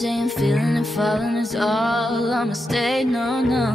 saying feeling and falling is all I'm a mistake. No, no.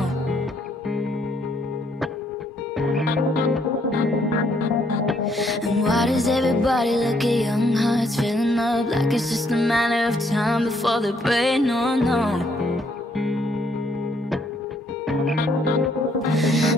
And why does everybody look at young hearts filling up like it's just a matter of time before they break? No, no.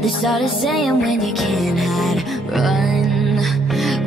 They started saying when you can't hide, run.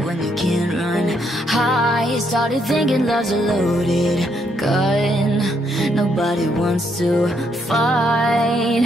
When you can't run, hide. Started thinking love's a loaded gun. Nobody wants to fight.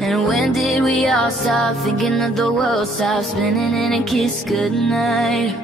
And when did we all stop thinking that the world stopped spinning in a kiss goodnight?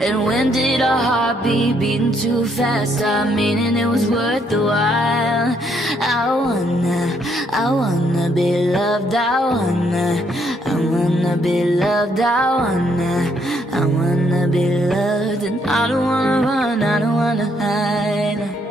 And when did our heart be beating too fast? Stop meaning it was worth the while. I wanna, I wanna be loved. I wanna, I wanna be loved. I wanna, I wanna be loved. And I don't wanna run, I don't wanna hide.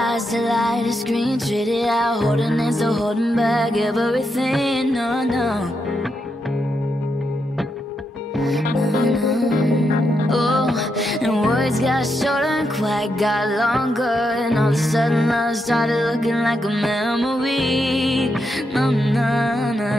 Eyes to light a screen Treated out holding hands to holding back everything No, no. No Oh, and words got shorter and quiet got longer And all of a sudden love started looking like a memory. No, no, no.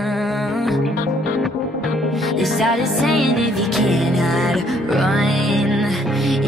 They started saying if you can't hide, run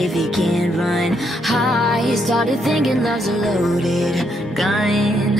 if you can't run. High Started thinking love's a loaded gun.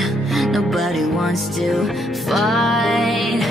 Nobody wants to fight.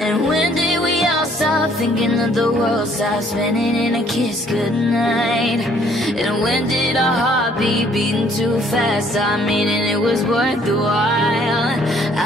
And when did we all stop thinking that the world? Stopped spinning in a kiss goodnight. And when did our heart be beating too fast? I mean and it was worth the while.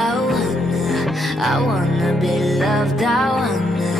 I wanna, I wanna be loved. I wanna,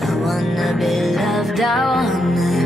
I wanna be loved. I wanna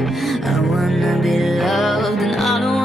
wanna be loved and I don't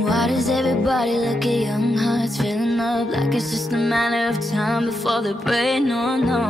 why does everybody look at young hearts filling up like it's just a matter of time before they break? No, no.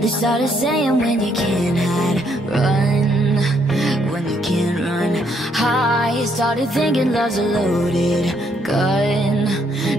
They started saying when you can't hide, run. When you can't run high, started thinking love's a loaded gun.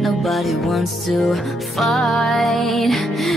Nobody wants to fight.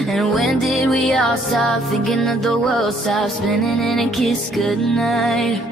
And when did we all stop thinking that the world stopped spinning in a kiss goodnight?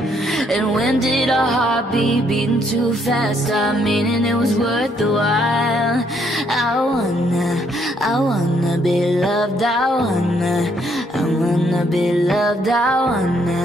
And when did our heart be beating too fast? Stop meaning it was worth the while. I wanna, I wanna be loved. I wanna, I wanna be loved. I wanna,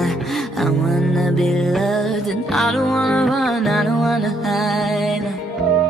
I wanna be loved. And I don't wanna run, I don't wanna hide.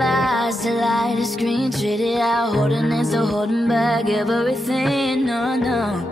Eyes to light a screen Treated out holding hands to holding back everything No, no.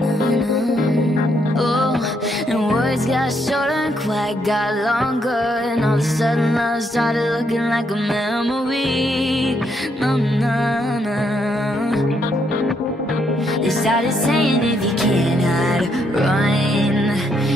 No, no. Oh, and words got shorter and quiet got longer And all of a sudden love started looking like a memory. No, no, no. They started saying if you can't hide, run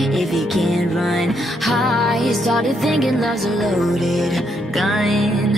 If you can't run high started thinking love's a loaded gun.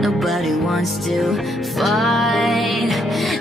Nobody wants to fight.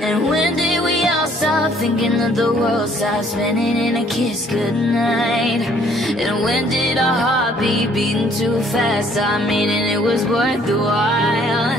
And when did we all stop thinking that the world stopped spinning in a kiss goodnight? And when did our heart be beating too fast? I mean, and it was worth the while.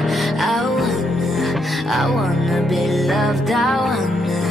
I wanna, I wanna be loved. I wanna,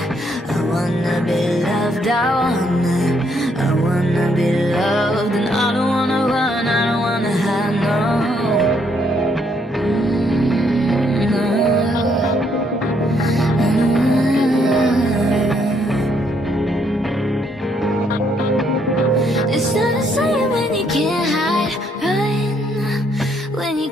I wanna be loved. I wanna, wanna be loved, and I don't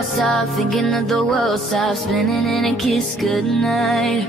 stop thinking that the world stopped spinning and a kiss goodnight?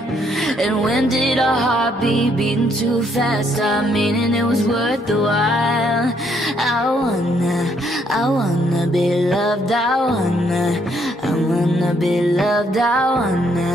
And when did our heart be beating too fast? I mean, it was worth the while. I wanna, I wanna be loved. I wanna, I wanna be loved. I wanna,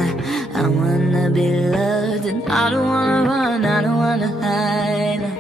I wanna be loved. And I don't wanna run, I don't wanna hide.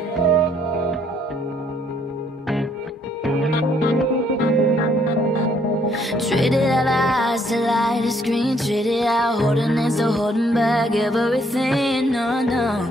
Eyes to light a screen. Treated out holding hands to holding back everything. No, no.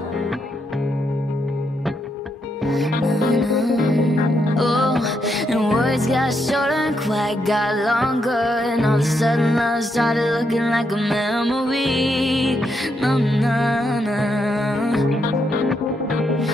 Oh, and words got shorter and quiet got longer. And all of a sudden, love started looking like a memory. No, no, no.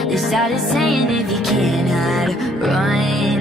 They started saying if you can't hide, run.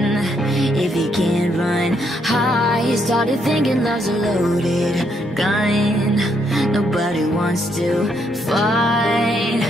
If you can't run, high started thinking love's a loaded gun. Nobody wants to fight.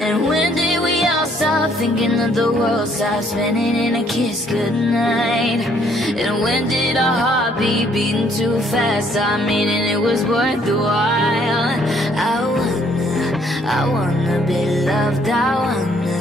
And when did we all stop thinking that the world stopped spinning in a kiss goodnight? And when did our heart be beating too fast? I mean, and it was worth the while. I wanna, I wanna be loved. I wanna,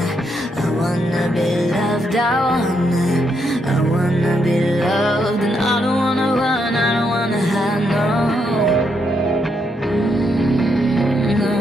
I wanna be loved. I wanna, I don't wanna run, I don't wanna hide. No. No.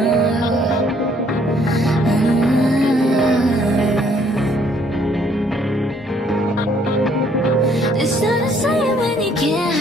It's not a saying when you can't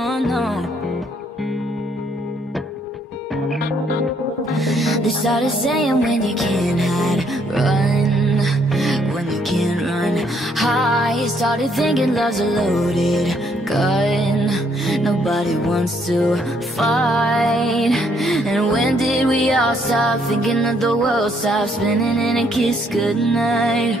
stopped spinning and a kiss goodnight?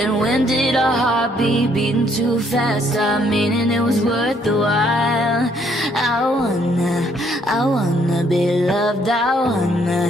And when did our heart be beating too fast? Stop meaning it was worth the while. I wanna, I wanna be loved. I wanna,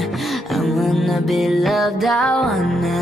I wanna be loved. I wanna,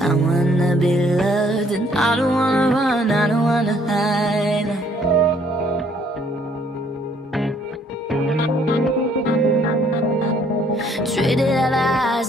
I wanna be loved. And I don't wanna run, I don't wanna hide.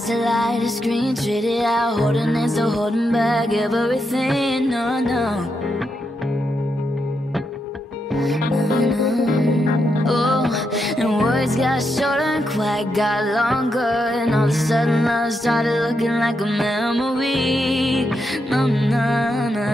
To light a screen Traded out. Holding hands to holding back everything. No, no. Oh, and words got shorter and quiet got longer. And all of a sudden love started looking like a memory. No, no, no.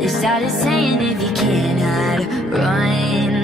They started saying if you can't hide, run.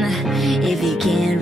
If you can't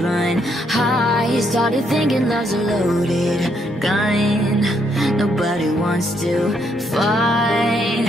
high. Started thinking love's a loaded gun. Nobody wants to fight.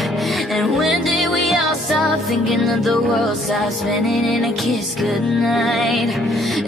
And when did we all stop thinking that the world stopped spinning in a kiss goodnight?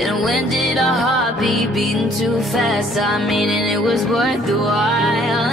And when did our heart be beating too fast? I mean, and it was worth the while.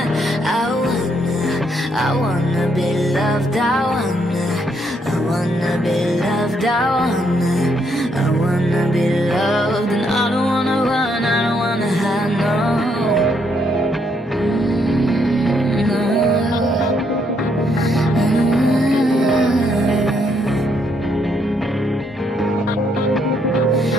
I wanna, I wanna be loved. I wanna, I wanna be loved. I wanna I wanna be loved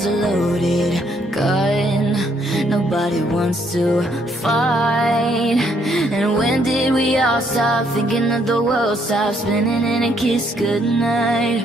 love's a loaded. Gun Nobody wants to fight. And when did we all stop thinking that the world stopped spinning in a kiss goodnight?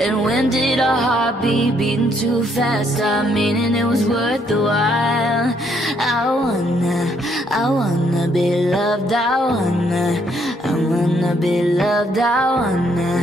And when did our heart be beating too fast? Stop meaning it was worth the while. I wanna, I wanna be loved. I wanna, I wanna be loved. I wanna,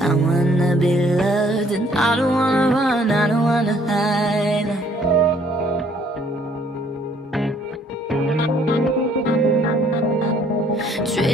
I wanna be loved. And I don't wanna run, I wanna hide.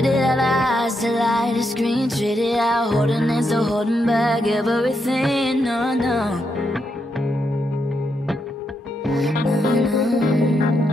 Out our eyes to light a screen. Traded out holding hands to holding back everything. No, no.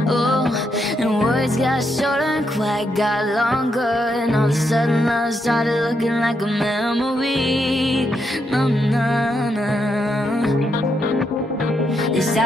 Oh, and words got shorter and quiet got longer. And all of a sudden love started looking like a memory. No, no, no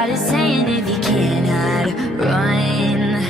started saying if you can't hide, run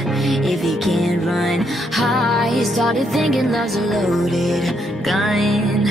If he can't run high. Started thinking love's a loaded gun.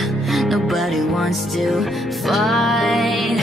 Nobody wants to fight.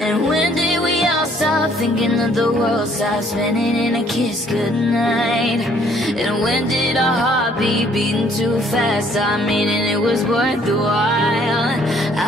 And when did we all stop thinking that the world stopped spinning in a kiss goodnight? And when did our heart be beating too fast? I mean, and it was worth the while.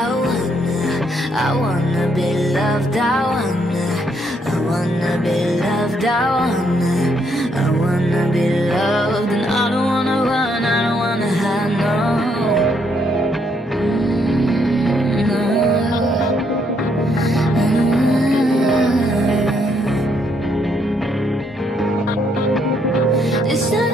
I wanna, I wanna be loved. I wanna, wanna be loved. I wanna, I wanna be loved. And I don't wanna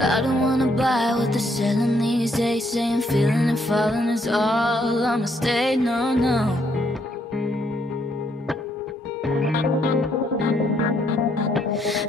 I don't wanna buy what they're selling these days, saying feeling and falling is all a mistake. No, no.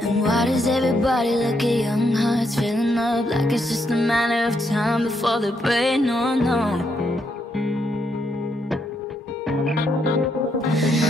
And why does everybody look at young hearts filling up like it's just a matter of time before they break? No, no.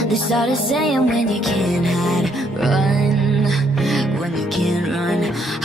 They started saying when you can't hide, run.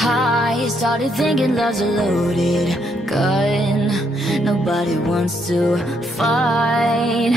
High, started thinking love's a loaded gun. Nobody wants to fight.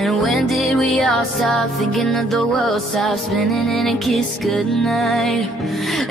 And when did we all stop thinking that the world stopped spinning in a kiss goodnight?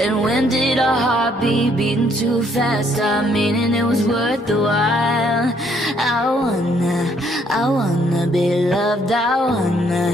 And when did our heart be beating too fast? I mean, it was worth the while. I wanna, I wanna be loved. I wanna,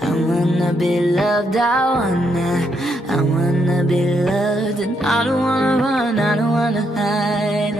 I wanna be loved. I wanna, I wanna be loved. And I don't wanna run, I don't wanna hide.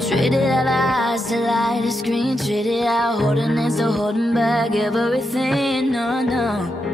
Treated out eyes to light a screen. Treated out holding hands to holding back everything. No, no.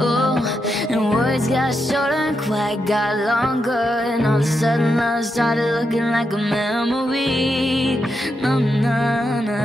Oh, and words got shorter and quiet got longer. And all of a sudden, love started looking like a memory. No, no, no.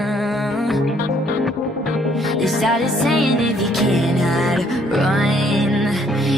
They started saying if you can't hide, run.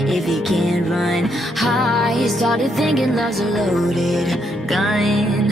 If you can't run high, started thinking love's a loaded gun.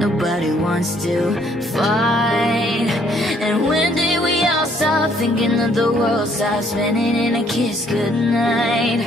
Nobody wants to fight. And when did stop thinking that the world stopped spinning in a kiss goodnight?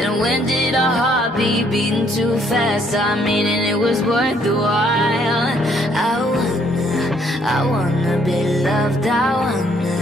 And when did our heart be beating too fast? I mean, and it was worth the while. I wanna, I wanna be loved. I wanna,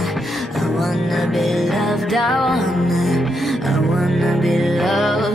I wanna be loved. I wanna, I wanna be loved.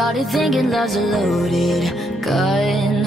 Started thinking love's a loaded gun.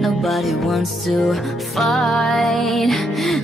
Nobody wants to fight.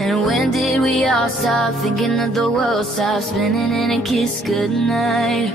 And when did we all stop thinking that the world stopped spinning in a kiss goodnight?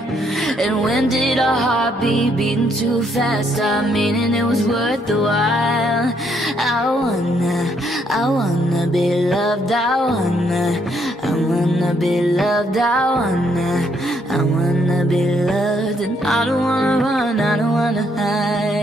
And when did our heart be beating too fast? Stop meaning it was worth the while. I wanna, I wanna be loved. I wanna, I wanna be loved. I wanna, I wanna be loved. And I don't wanna run, I don't wanna hide.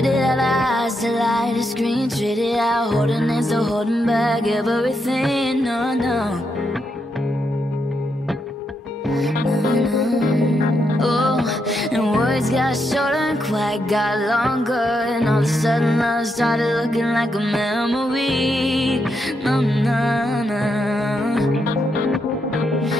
Out our eyes to light a screen Traded out holding hands to holding back everything No, no No, no Oh, and words got shorter and quiet got longer And all of a sudden love started looking like a memory. No, no, no.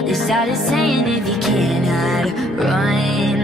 They started saying if you can't hide, run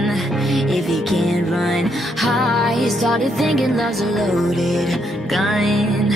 if you can't run high Started thinking love's a loaded gun.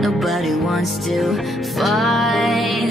Nobody wants to fight.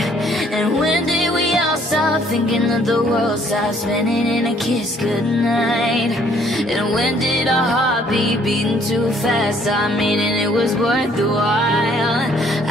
And when stop thinking that the world stopped spinning in a kiss goodnight. And when did our heart be beating too fast? I mean and it was worth the while.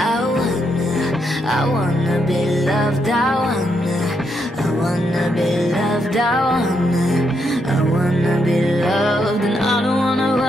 I wanna, I wanna be loved. I wanna, I wanna be loved. I wanna I wanna be loved. And I don't wanna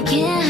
can't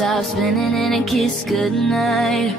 stopped spinning and a kiss goodnight?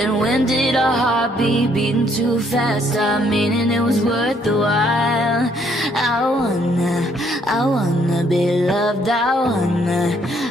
And when did our heart be beating too fast? Stop meaning it was worth the while I wanna, I wanna be loved I wanna,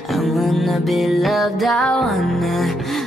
I wanna be loved I wanna,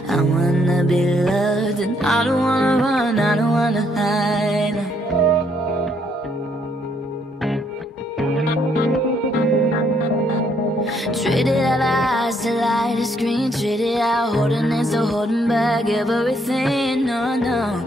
I wanna be loved And I don't wanna run, I don't wanna hide to light a screen Traded out. Holding hands to holding back everything. No, no.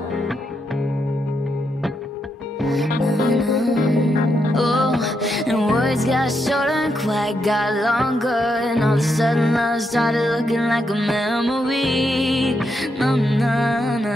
No, no. Oh, and words got shorter and quiet got longer. And all of a sudden love started looking like a memory. No, no, no.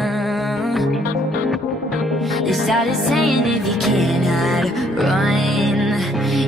They started saying if you can't hide, run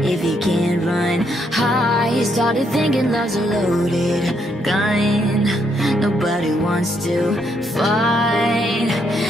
If you can't run, hide Started thinking love's a loaded gun Nobody wants to fight.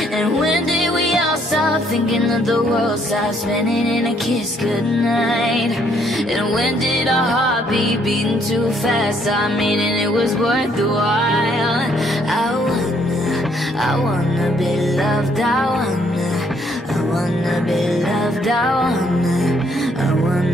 And when did we all stop thinking that the world stopped spinning in a kiss goodnight? And when did our heart be beating too fast? I mean, and it was worth the while. I wanna, I wanna be loved. I wanna, I wanna be loved. I wanna,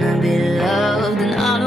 wanna be loved, and I don't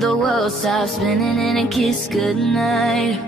the world stopped spinning and a kiss goodnight?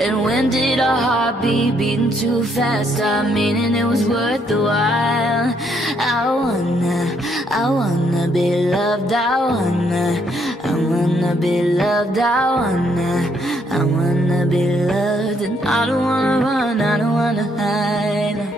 And when did our heart be beating too fast? I mean, it was worth the while. I wanna, I wanna be loved. I wanna, I wanna be loved. I wanna, I wanna be loved. And I don't wanna run, I don't wanna hide.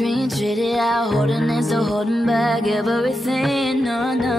Screen. Treated our holding hands to holding back everything. No, no.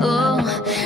Oh,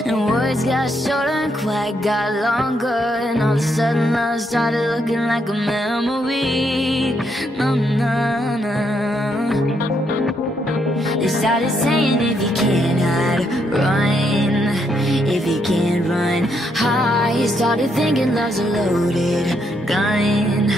and words got shorter and quiet got longer. And all of a sudden, love started looking like a memory. No, no, no. They started saying if you can't hide, run. If can't run, high You started thinking love's a loaded gun.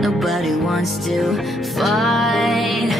Nobody wants to fight.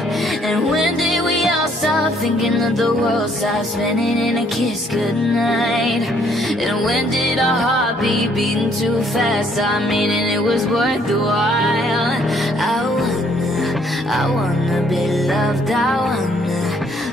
And when did we all stop thinking that the world stopped spinning in a kiss goodnight? And when did our heart be beating too fast? I mean, and it was worth the while. I wanna, I wanna be loved. I wanna,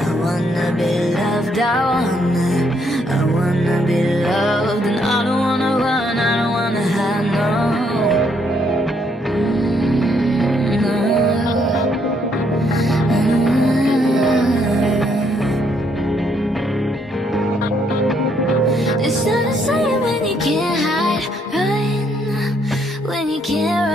I wanna be loved. I wanna, wanna be loved. And I don't wanna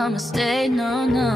all a mistake, no, no.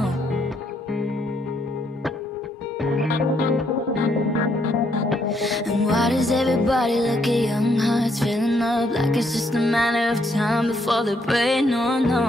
And why does everybody look at young hearts filling up like it's just a matter of time before they break? No, no.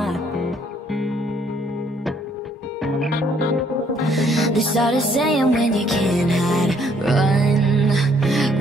They started saying when you can't hide, run.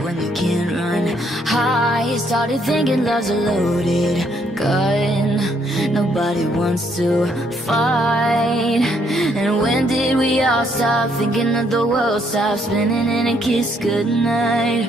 When you can't run, hide. Started thinking love's a loaded gun. Nobody wants to fight. And when did we all stop thinking that the world stopped spinning in a kiss goodnight?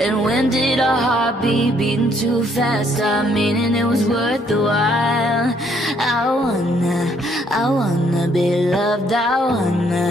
And when did our heart be beating too fast? Stop meaning it was worth the while. I wanna, I wanna be loved. I wanna,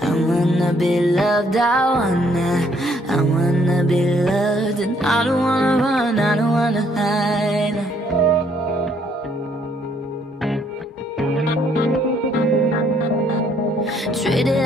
I wanna be loved. I wanna, I wanna be loved. And I don't wanna run, I don't wanna hide.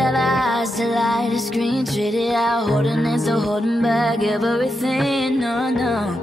Out our eyes to light a screen Traded out holding hands to holding back everything. No, no.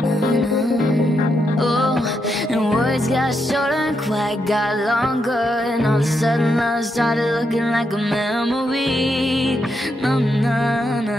No, Oh, and words got shorter and quiet got longer And all of a sudden love started looking like a memory. No, no, no.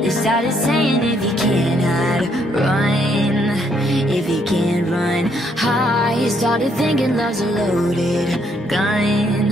They started saying if you can't hide, run if you can't run high. Started thinking love's a loaded gun.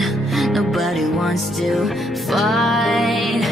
Nobody wants to fight.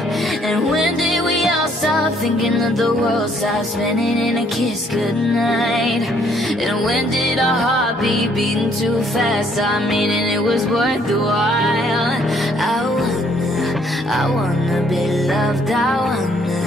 And when did we all stop thinking that the world? Stopped spinning in a kiss goodnight. And when did our heart be beating too fast? I mean, and it was worth the while. I wanna, I wanna be loved. I wanna,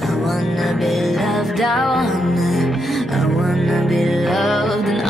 I wanna be loved. I wanna wanna be loved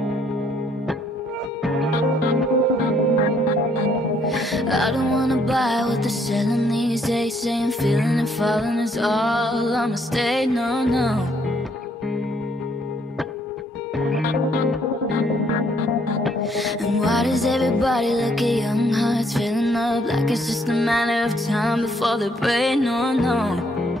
And everybody look at young hearts filling up Like it's just a matter of time before they break, no, no.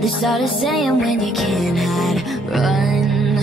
They started saying when you can't hide, run.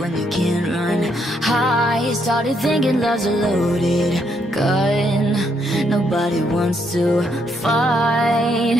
When you can't run, hide Started thinking love's a loaded gun Nobody wants to fight.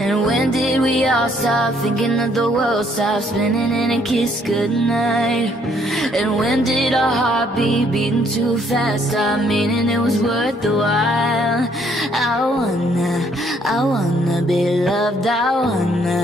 And when did we all stop thinking that the world stopped spinning in a kiss goodnight? And when did our heart be beating too fast? Stop meaning it was worth the while. I wanna, I wanna be loved. I wanna,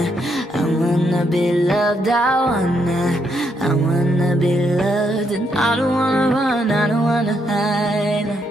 I wanna be loved. I wanna, I wanna be loved. And I don't wanna run, I don't wanna hide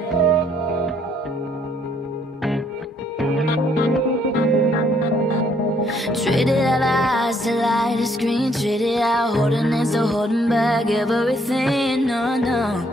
eyes to light a screen Traded out. Holding hands to holding back. Everything No, no.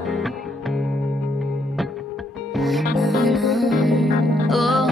Oh,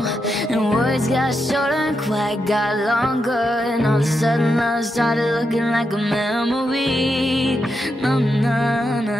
and words got shorter and quiet got longer. And all of a sudden love started looking like a memory. No, no, no.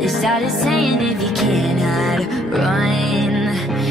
They started saying if you can't hide, run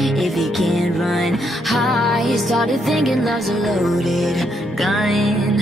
If you can't run, high you started thinking love's a loaded gun.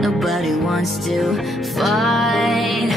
Nobody wants to fight.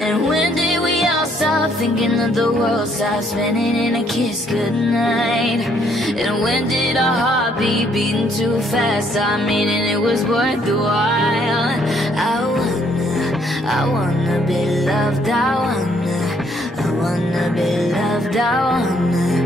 And when did we all stop thinking that the world stopped spinning in a kiss goodnight? And when did our heart be beating too fast? I mean, and it was worth the while. I wanna, I wanna be loved. I wanna, I wanna be loved. I wanna,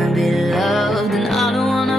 wanna be loved, and I don't wanna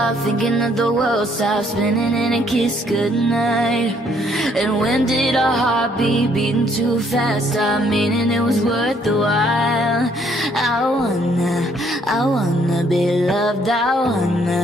stop thinking that the world stopped spinning and a kiss goodnight? And when did our heart be beating too fast? I mean, it was worth the while. I wanna, I wanna be loved. I wanna,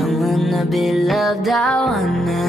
I wanna be loved. I wanna,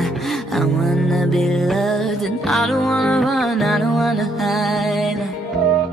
I wanna be loved. And I don't wanna run, I don't wanna hide.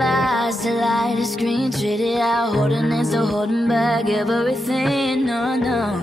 Eyes to light a screen. Treated our holding hands to holding back everything. No, no.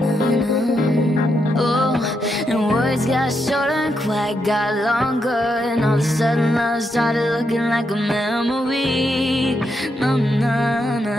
No, no. Oh, and words got shorter and quiet got longer. And all of a sudden, love started looking like a memory. No, no, no.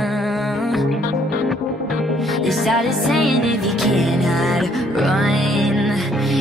They started saying if you can't hide, run.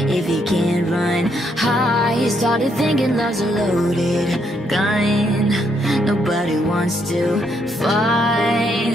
If you can't run, high You started thinking love's a loaded gun. Nobody wants to fight.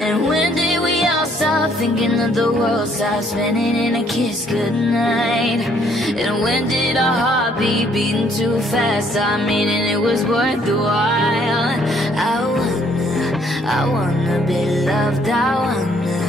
And when did we all stop thinking that the world stopped spinning in a kiss goodnight? And when did our heart be beating too fast? I mean, and it was worth the while. I wanna, I wanna be loved. I wanna,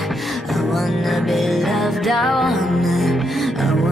I wanna be loved. I wanna,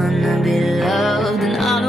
wanna be loved. And I don't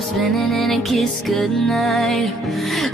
spinning and a kiss goodnight?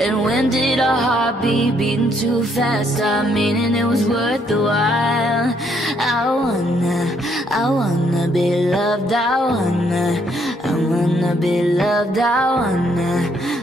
And when did our heart be beating too fast? I meaning it was worth the while. I wanna, I wanna be loved, I wanna I wanna be loved, I wanna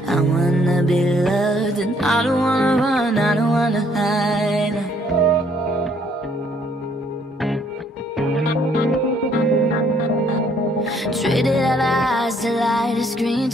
I wanna be loved. And I don't wanna run, I don't wanna hide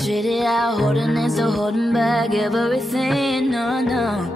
Traded out holding hands to holding back everything, no, no.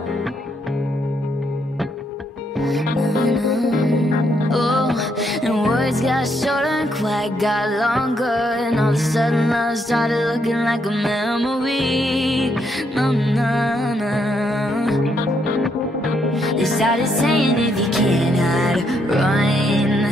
Oh, and words got shorter and quiet got longer And all of a sudden love started looking like a memory. No, no, no. They started saying if you can't hide, run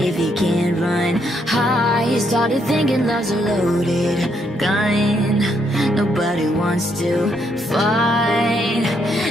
If you can't run, hide started thinking love's a loaded Nobody wants to fight.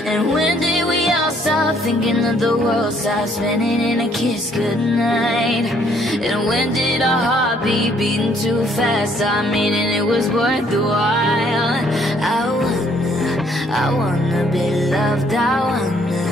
And when did we all stop thinking that the world stopped spinning in a kiss goodnight? And when did our heart be beating too fast? I mean, and it was worth the while. I wanna, I wanna be loved, I wanna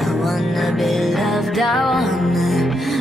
I wanna be loved, I wanna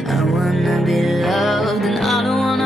I wanna be loved. And I don't wanna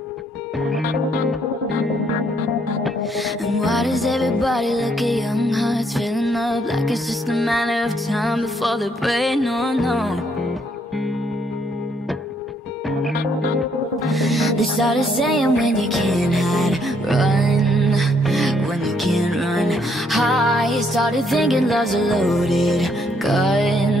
thinking love's a loaded gun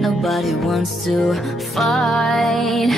Nobody wants to fight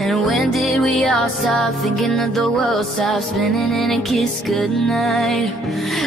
And when did we all stop thinking that the world stopped spinning in a kiss goodnight?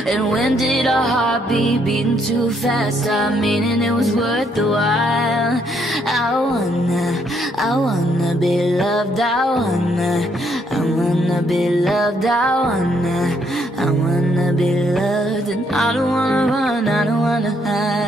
And when did our heart be beating too fast? Stop meaning it was worth the while I wanna, I wanna be loved, I wanna I wanna be loved, I wanna I wanna be loved And I don't wanna run, I don't wanna hide.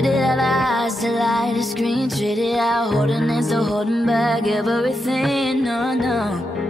Out our eyes to light a screen. Traded out holding hands to holding back everything, no, no.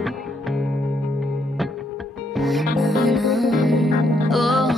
No, no Oh,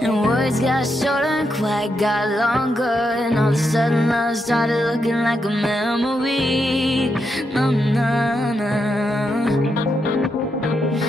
and words got shorter and quiet got longer And all of a sudden love started looking like a memory No, no, no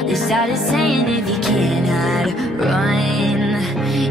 They started saying if you can't hide, run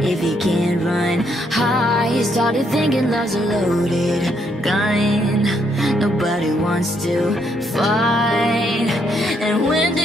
If you can't run, hide started thinking love's a loaded gun. Nobody wants to fight. And when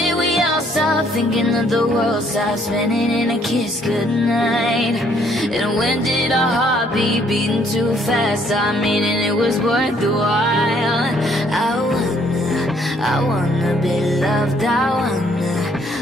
we thinking that the world stopped spinning in a kiss goodnight? And when did our heart be beating too fast? I mean, and it was worth the while. I wanna, I wanna be loved. I wanna,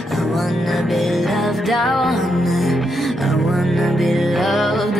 I wanna be loved. I wanna, I wanna be loved,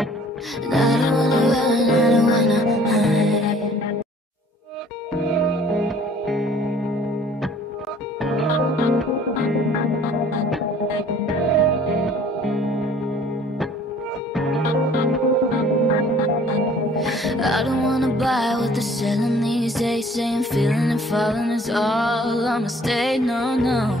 I don't wanna buy what they're selling these days, saying feeling and falling is all a mistake. No, no.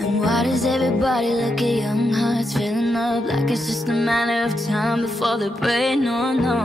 And why does everybody look at young hearts filling up like it's just a matter of time before they break? No, no.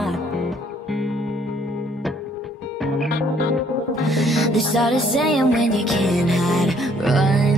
They started saying when you can't hide, run.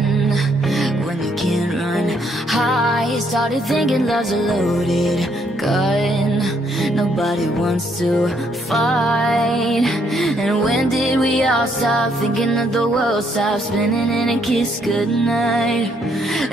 When you can't run. You started thinking love's a loaded gun. Nobody wants to fight. And when did we all stop thinking that the world stopped spinning in a kiss goodnight?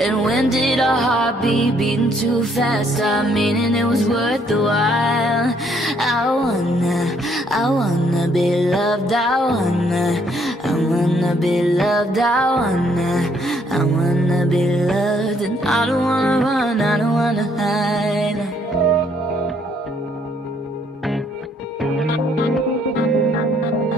And when did our heart be beating too fast? I mean, it was worth the while. I wanna, I wanna be loved. I wanna, I wanna be loved. I wanna, I wanna be loved. And I don't wanna run, I don't wanna hide.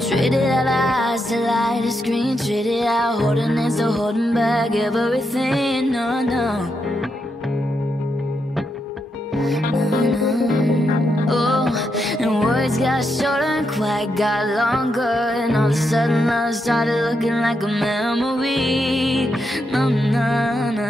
Treated our eyes to light a screen. Treated our holding hands to holding back everything. No, no. No, no. Oh, and words got shorter and quiet got longer. And all of a sudden, love started looking like a memory. No, no, no.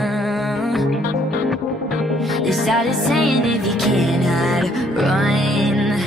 They started saying if you can't hide, run.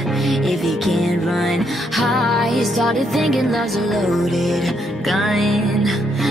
If you can't run, hide. Started thinking love's a loaded gun.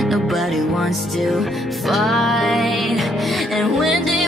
Nobody wants to fight. And when did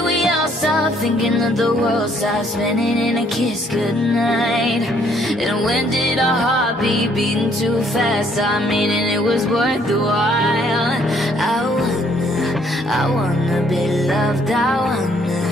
stop thinking that the world stopped spinning in a kiss goodnight? And when did our heart be beating too fast? I mean, and it was worth the while. I wanna, I wanna be loved. I wanna,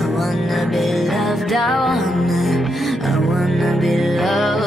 I wanna be loved. I wanna, I wanna be loved.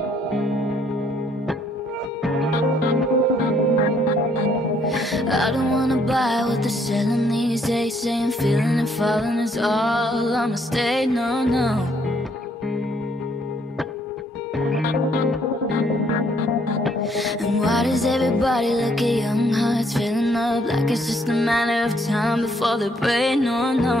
Before they no, no.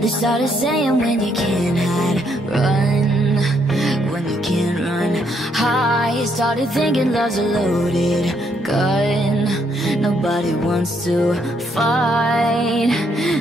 They started saying when you can't hide, run. When you can't run, hide Started thinking love's a loaded gun Nobody wants to fight.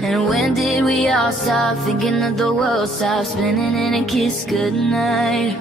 And when did we all stop thinking that the world stopped spinning in a kiss goodnight?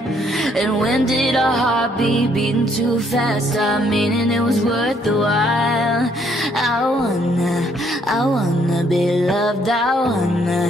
And when did our heart be beating too fast? Stop meaning it was worth the while. I wanna, I wanna be loved, I wanna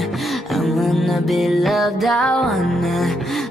I wanna be loved, I wanna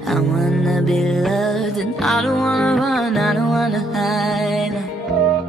I wanna be loved. And I don't wanna run, I don't wanna hide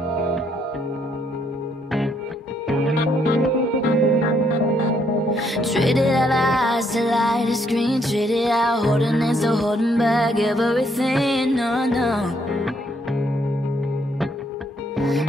Eyes to light a screen Traded out holding hands to holding back everything No, no.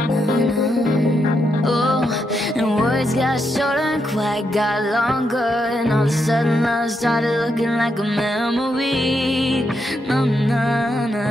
No, no. Oh, and words got shorter and quiet got longer And all of a sudden love started looking like a memory. No, no, no.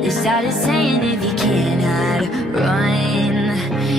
They started saying if you can't hide, run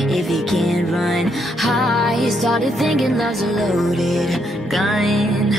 if you can't run high. Started thinking love's a loaded gun.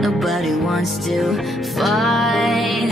Nobody wants to fight.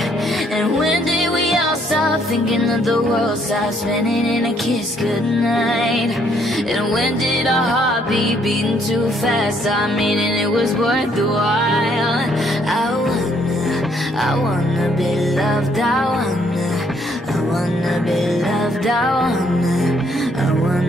And when did we all stop thinking that the world stopped spinning in a kiss goodnight? And when did our heart be beating too fast? I mean, and it was worth the while. I wanna, I wanna be loved, I wanna I wanna be loved, I wanna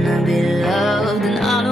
wanna be loved and I don't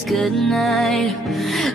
kiss goodnight?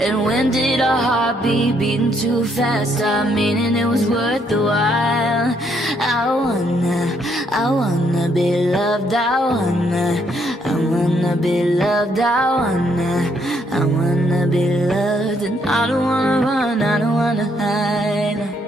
And when did our heart be beating too fast? Stop meaning it was worth the while I wanna, I wanna be loved, I wanna I wanna be loved, I wanna I wanna be loved And I don't wanna run, I don't wanna hide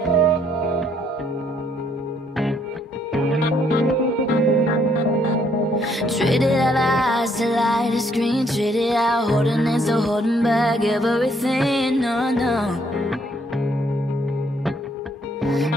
screen Traded out holding hands to holding back everything No, no.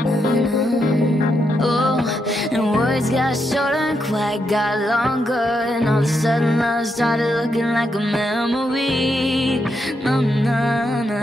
No, no Oh, and words got shorter and quiet got longer And all of a sudden love started looking like a memory. No, no, no.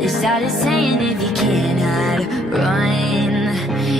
They started saying if you can't hide, run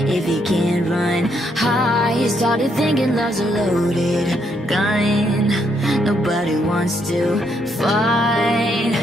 if he can't run high. He started thinking love's a loaded gun. Nobody wants to fight.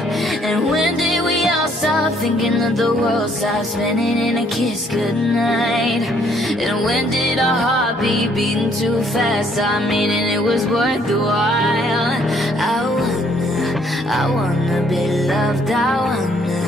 And when did we all stop thinking that the world stopped spinning in a kiss goodnight? And when did our heart be beating too fast? I mean, and it was worth the while. I wanna, I wanna be loved. I wanna,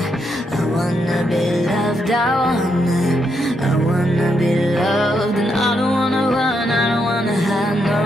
I wanna be loved. I wanna, I don't wanna run, I don't wanna hide, no.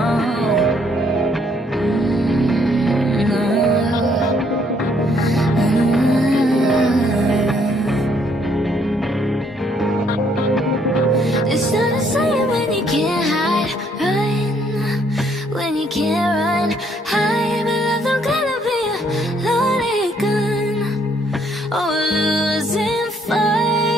Mm, no. It's not a saying when you can't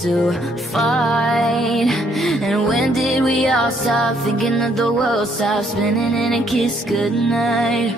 To fight. And when did we all stop thinking that the world stopped spinning in a kiss goodnight?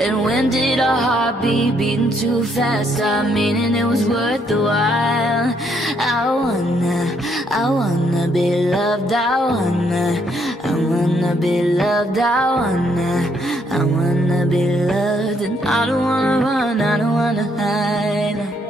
And when did our heart be beating too fast? I mean, it was worth the while. I wanna, I wanna be loved. I wanna, I wanna be loved. I wanna, I wanna be loved. And I don't wanna run, I don't wanna hide.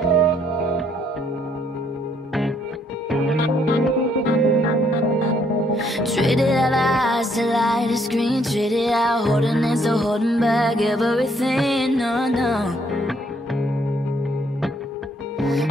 Eyes to light a screen. Treated out holding hands to holding back everything. No, no.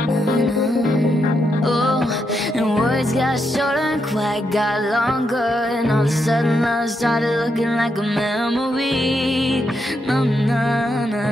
No, no. Oh, and words got shorter and quiet got longer. And all of a sudden, love started looking like a memory. No, no, no.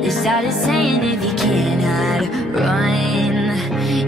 They started saying if you can't hide, run.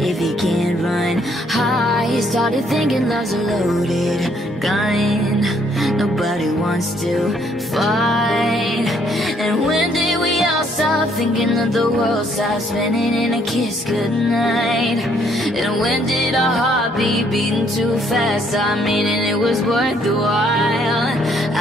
If you can't high, started thinking love's a loaded gun. Nobody wants to fight. And when did we all stop thinking that the world stopped spinning in a kiss goodnight? And when did our heart be beating too fast? I mean, and it was worth the while.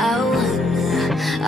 I wanna,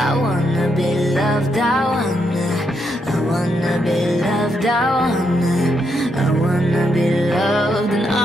I wanna be loved. I wanna, I wanna be loved. I wanna, I wanna be loved.